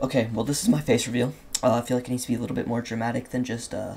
Okay, well this is my face reveal. Uh, I feel like it needs to be a little bit more dramatic than just uh,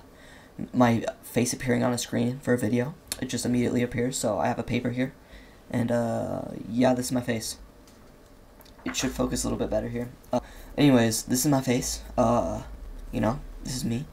my face appearing on a screen for a video. It just immediately appears, so I have a paper here. And uh, yeah, this is my face. It should focus a little bit better here. Uh, anyways, this is my face. Uh, you know, this is me.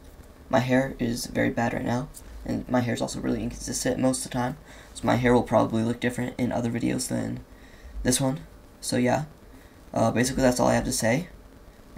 My hair is very bad right now, and my hair is also really inconsistent most of the time. So my hair will probably look different in other videos than this one. So yeah, uh, basically that's all I have to say.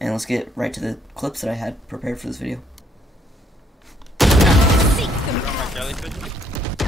And let's get right to the clips that I had prepared for this video.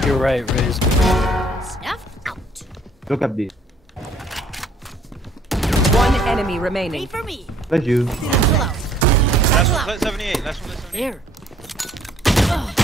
You're right, Riz. Snuff out. Look at this. One enemy Wait remaining. for me. That's you. Last one, out. let 78. Last one, let 78. There.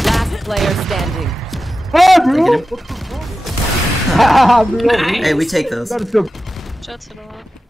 Last player standing. Ah, bro! Taking Ah, bro! Hey, we take those. That is so Shuts it a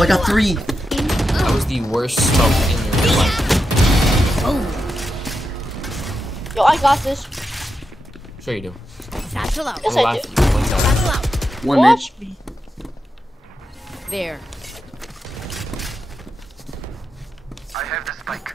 Oh, I got three. That was the worst smoke in your life. Oh. Yo, I got this. Sure you do. Satchel out. Yes, I'll I laugh do. one time. Satchel out. One mid. Watch me. There. I have the spike.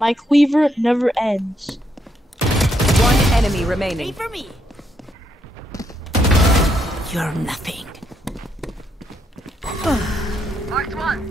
My cleaver never ends. One enemy Wait remaining. For me. You're nothing.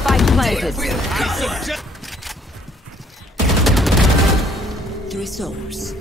Spike planted. Three souls.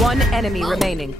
One enemy remaining.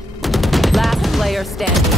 Last player standing.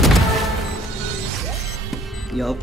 Yup.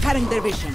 Cutting their vision.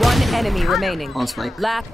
One enemy remaining. On spike. Last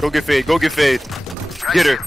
Go get Fade, go get Fade. Get her.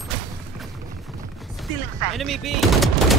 Enemy B.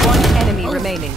one enemy remaining.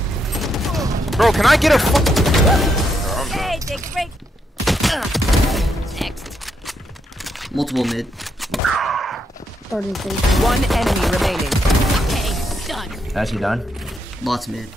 Bro, can I get a fuck? Hey, take a break. Next. Multiple mid. One enemy remaining. Okay, done. Actually done. Lots mid.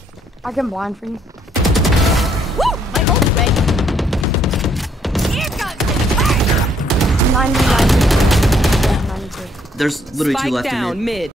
I can blind for you. Woo! My ult's ready. Here comes the fire. 90, 90. Yeah, 92. There's literally two left down in mid. mid.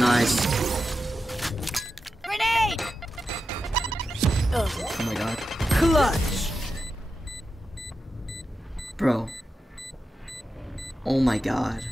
Nice. Bro. Oh my god.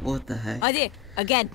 What the heck? Idea. Again.